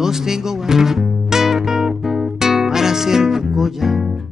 los tengo guardados para hacer un collar.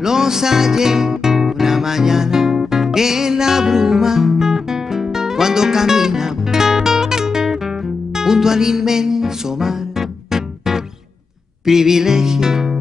Los hallé una mañana en la bruma cuando caminaba junto al inmenso mar. Privilegio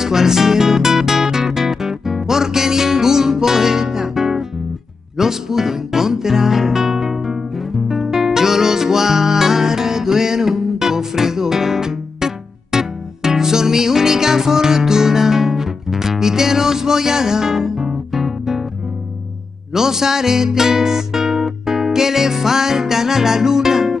que le faltan a la luna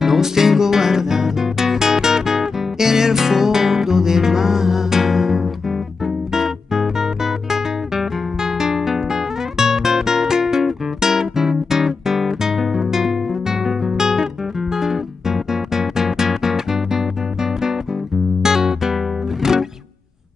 los tengo guardados en el fondo del mar.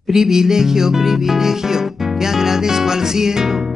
Privilegio, privilegio que agradezco al cielo,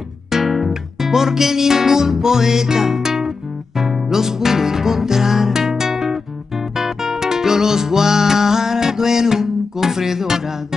porque ningún poeta los pudo encontrar. Yo los guardo en un cofre dorado,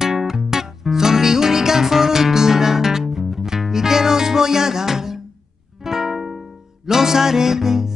son mi única fortuna y te los voy a dar. Los aretes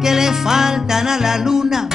que le faltan a la luna,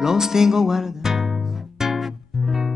los tengo guardados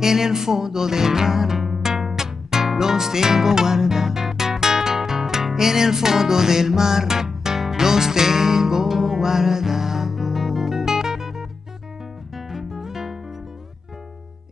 en el fondo del mar. Los tengo guardados en el fondo del mar. Los tengo guardados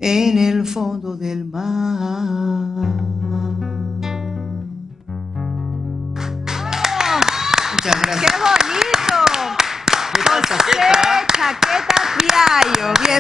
en el fondo del mar.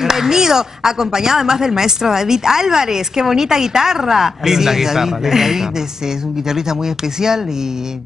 Bienvenido, acompañado además del maestro David Álvarez. ¡Qué bonita guitarra! Linda guitarra, David, linda David guitarra. es, es un guitarrista muy especial y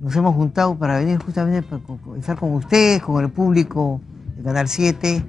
nos hemos juntado para venir justamente para estar con ustedes, con el público de Canal 7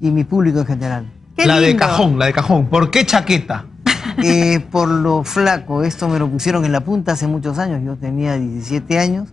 y mi público en general. ¡Qué la de cajón, la de cajón. ¿Por qué chaqueta? Eh, por lo flaco, esto me lo pusieron en la punta hace muchos años, yo tenía 17 años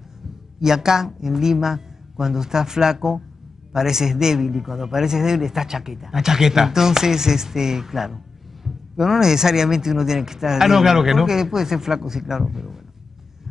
y acá en Lima, cuando estás flaco, pareces débil y cuando pareces débil estás chaqueta. La chaqueta. Entonces, este, claro. Pero no necesariamente uno tiene que estar. Ah, no, claro que no. Porque puede ser flaco, sí, claro, pero bueno.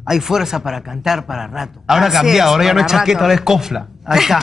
Hay fuerza para cantar para rato. Ahora ha cambiado, ahora ya no es chaqueta, rato. ahora es cofla. Ahí está.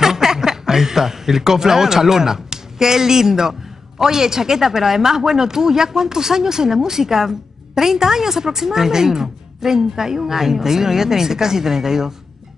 Ahí está. El cofla Claro, o chalona. claro. ¡Qué lindo! Oye, Chaqueta, pero además, bueno, tú ya cuántos años en la música? ¿30 años aproximadamente? 31. 31 años. 31, en ya la 30, música. casi 32.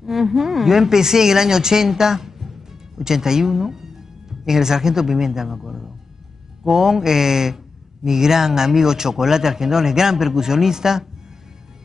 Ujú. Yo empecé en el año 80, 81, en el Sargento Pimienta, me acuerdo. Con eh, mi gran amigo Chocolate Argentón, el gran percusionista,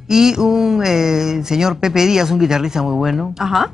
y un eh, señor Pepe Díaz, un guitarrista muy bueno. Ajá.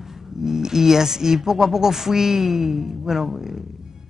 Y, y as- y poco a poco fui, bueno, eh,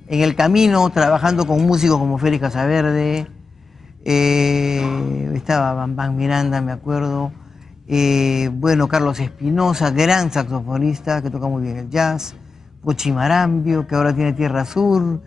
en el camino trabajando con músicos como Félix Casaverde, eh, estaba Bam Bam Miranda, me acuerdo, eh, bueno, Carlos Espinosa, gran saxofonista que toca muy bien el jazz, Pochi Marambio, que ahora tiene Tierra Sur,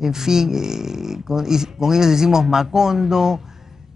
en fin, eh, con, y- con ellos hicimos Macondo,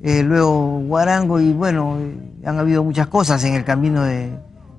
eh, luego Guarango, y bueno, eh, han habido muchas cosas en el camino de,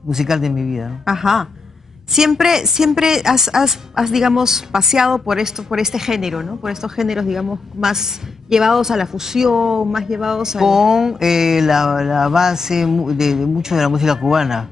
musical de mi vida. ¿no? Ajá. Siempre, siempre has, has- has, digamos, paseado por esto, por este género, ¿no? Por estos géneros, digamos, más llevados a la fusión, más llevados a. con eh, la, la base de, de mucho de la música cubana.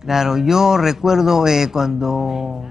Claro, yo recuerdo eh, cuando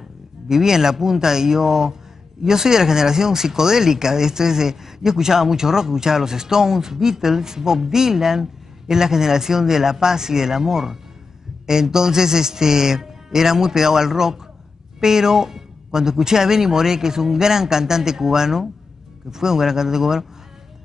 vivía en la punta y yo, yo soy de la generación psicodélica, esto es de- yo escuchaba mucho rock, escuchaba los Stones, Beatles, Bob Dylan, es la generación de la paz y del amor. Entonces, este, era muy pegado al rock, pero cuando escuché a Benny Moré, que es un gran cantante cubano, que fue un gran cantante cubano,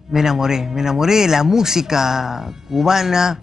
me enamoré, me enamoré de la música cubana,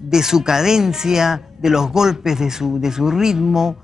de su cadencia, de los golpes de su, de su ritmo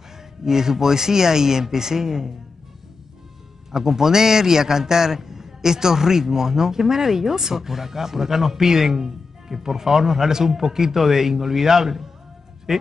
y de su poesía y empecé a componer y a cantar estos ritmos, ¿no? Qué maravilloso. Por acá, por acá nos piden que por favor nos regales un poquito de inolvidable. ¿Sí?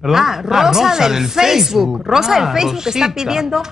¿Perdón? Ah, Rosa, del, Facebook. Rosa Ah, del Facebook está Rosita. pidiendo.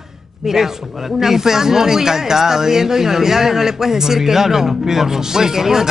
Mira, una ti. fan Facebook tuya está pidiendo eh, inolvidable, inolvidable. no le puedes decir que no. nos pide Por supuesto, querido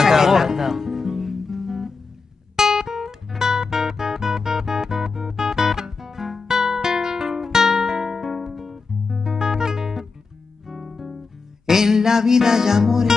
la vida hay amores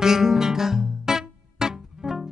que nunca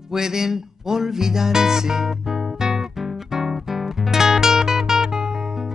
pueden olvidarse.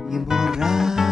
Imborrables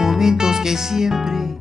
momentos que siempre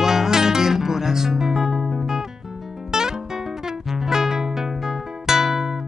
guarde el corazón.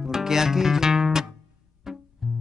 Porque aquello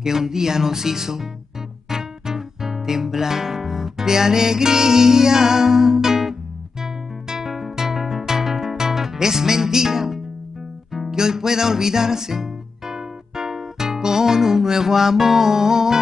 que un día nos hizo temblar de alegría. Pueda olvidarse con un nuevo amor.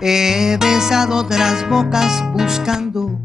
He besado otras bocas buscando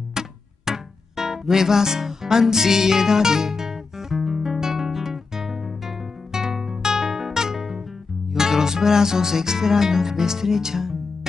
nuevas ansiedades. Y otros brazos extraños me estrechan,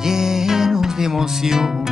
llenos de emoción.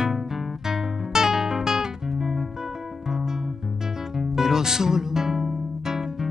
Pero solo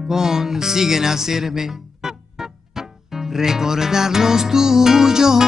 consiguen hacerme recordar los tuyos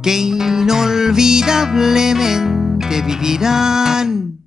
que inolvidablemente vivirán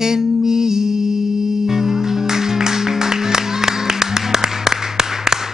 en mí.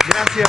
Gracias.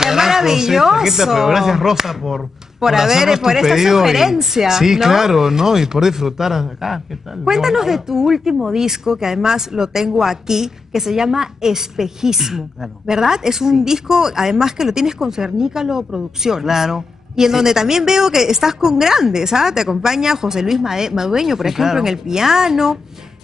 ¡Qué Adelante, maravilloso! Gracias, Rosa, por. Por haber- por esta y- sugerencia, sí, ¿no? claro, ¿no? Y por disfrutar acá. ¿Qué tal? Cuéntanos de tu último disco, que además lo tengo aquí, que se llama Espejismo. Claro. ¿Verdad? Es un disco, además que lo tienes con Cernícalo Producciones. Claro. Y en Sí. donde también veo que estás con grandes, ¿ah? Te acompaña José Luis Madueño, por Sí, ejemplo, claro. en el piano.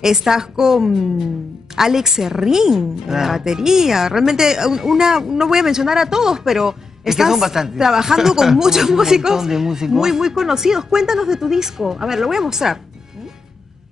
Estás con Alex Serrín en la Claro. batería. Realmente, un- una, no voy a mencionar a todos, pero Es que estás son bastantes. trabajando con muchos músicos, montón de músicos. muy, muy conocidos. Cuéntanos de tu disco. A ver, lo voy a mostrar.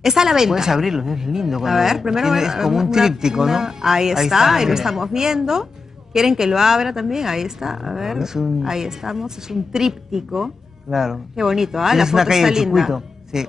Está a la venta. Puedes abrirlo, es lindo. A ver, primero tiene- es como un tríptico, una- ¿no? Ahí está, ahí lo estamos viendo. ¿Quieren que lo abra también? Ahí está, a ver. Es un- Ahí estamos, es un tríptico. Claro. Qué bonito, ¿ah? La es una foto calle está de linda. Chucuito. Sí,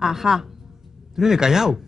Ajá. Tú eres de Callao.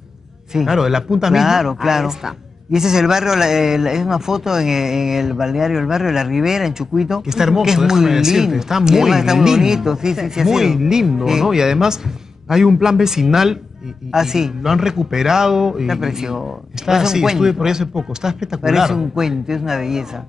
sí. Claro, de la punta Claro, misma. claro. Ahí está. Y ese es el barrio, el- es una foto en, en el balneario, el barrio de la Ribera, en Chucuito. Que está hermoso, que es muy decirte, lindo. está muy además está muy lindo. bonito, sí, sí, sí. Muy lindo. ¿no? Y además hay un plan vecinal y, y- Ah, y lo han recuperado. Está precioso. Está así, estuve por ahí hace poco, está espectacular. Parece un cuento, es una belleza.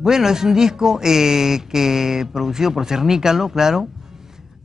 Bueno, es un disco eh, que producido por Cernícalo, claro,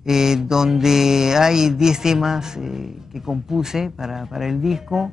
eh, donde hay 10 temas eh, que compuse para, para el disco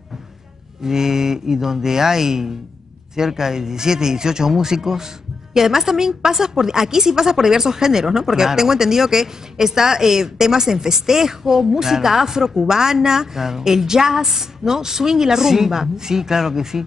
eh, y donde hay cerca de 17, 18 músicos. Y además también pasas por, aquí sí pasas por diversos géneros, ¿no? Porque Claro. tengo entendido que está eh, temas en festejo, música Claro. afro-cubana, Claro. el jazz, ¿no? Swing y la Sí, rumba. Sí, claro que sí.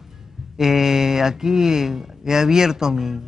Eh, aquí he abierto mi,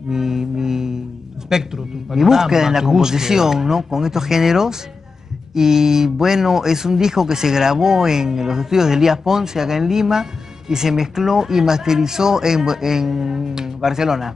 mi, mi- Tu espectro, tu mi panorama, búsqueda en la composición, búsqueda. ¿no? Con estos géneros. Y bueno, es un disco que se grabó en los estudios de Elías Ponce, acá en Lima, y se mezcló y masterizó en, en Barcelona.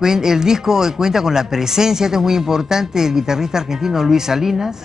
El disco cuenta con la presencia, esto es muy importante, del guitarrista argentino Luis Salinas,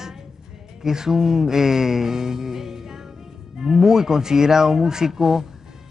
que es un eh, muy considerado músico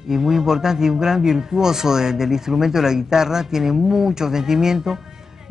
y muy importante y un gran virtuoso de- del instrumento de la guitarra, tiene mucho sentimiento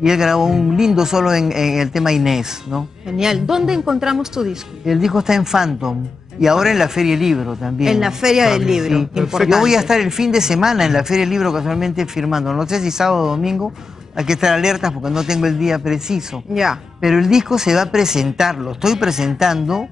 y él grabó un lindo solo en, en el tema Inés, ¿no? Genial. ¿Dónde encontramos tu disco? El disco está en Phantom y ahora en la Feria del Libro también. En la Feria del Libro. Sí. Yo voy a estar el fin de semana en la Feria del Libro casualmente firmando. No sé si sábado o domingo. Hay que estar alertas porque no tengo el día preciso. Ya. Pero el disco se va a presentar, lo estoy presentando.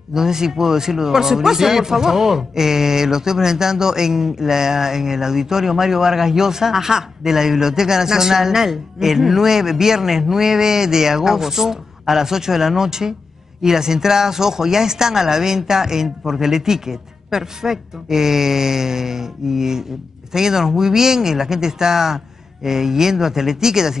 No sé si puedo decirlo. Por supuesto, por favor. Eh, lo estoy presentando en, la- en el auditorio Mario Vargas Llosa Ajá. de la Biblioteca Nacional, Nacional. el. 9, viernes 9 de agosto, Agosto. a las 8 de la noche. Y las entradas, ojo, ya están a la venta en, por Teleticket. Perfecto. Eh, y eh, está yéndonos muy bien, y la gente está eh, yendo a Teleticket, así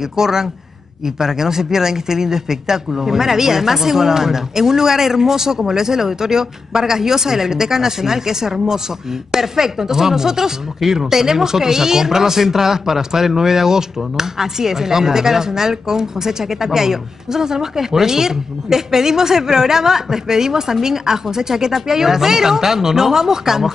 que corran. Y para que no se pierdan este lindo espectáculo. Qué Voy- maravilla, además en un, la banda. en un lugar hermoso como lo es el auditorio Vargas Llosa de la Biblioteca Nacional, es. que es hermoso. Y- Perfecto, entonces Vamos, nosotros tenemos que irnos. tenemos nosotros que a comprar irnos. las entradas para estar el 9 de agosto, ¿no? Así es, Ahí en la vamos, Biblioteca ¿verdad? Nacional con José Chaqueta. Piayo. Nosotros nos tenemos que eso, despedir. pero tenemos que- Despedimos el programa, despedimos también a José Chaqueta Piayo, Gracias. pero Vamos cantando, ¿no? nos vamos cantando, Vamos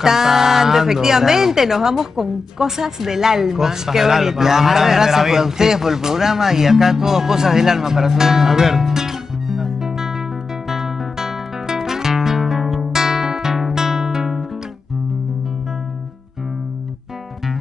cantando, efectivamente, nos vamos con cosas del alma. Cosas Qué del bonito. alma. Ver, gracias a por ustedes por el programa y acá todo cosas del alma para todo el mundo. A ver.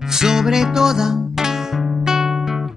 sobre todas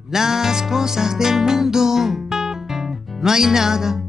las cosas del mundo. No hay nada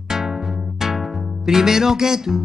primero que tú.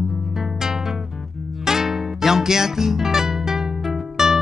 Y aunque a ti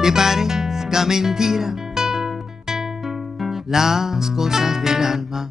te parezca mentira, las cosas del alma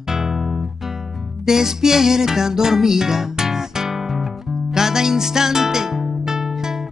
despiertan dormidas cada instante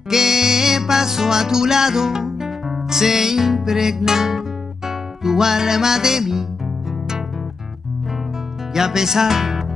que paso a tu lado se impregna tu alma de mí. Y a pesar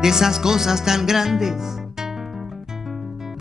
de esas cosas tan grandes,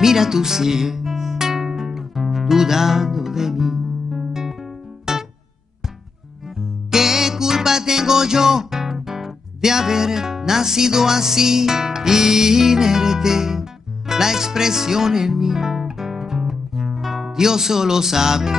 mira tú sigues dudando de mí. ¿Qué culpa tengo yo de haber nacido así inerte la expresión en mí? Dios solo sabe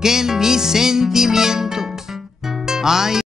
que en mis sentimientos hay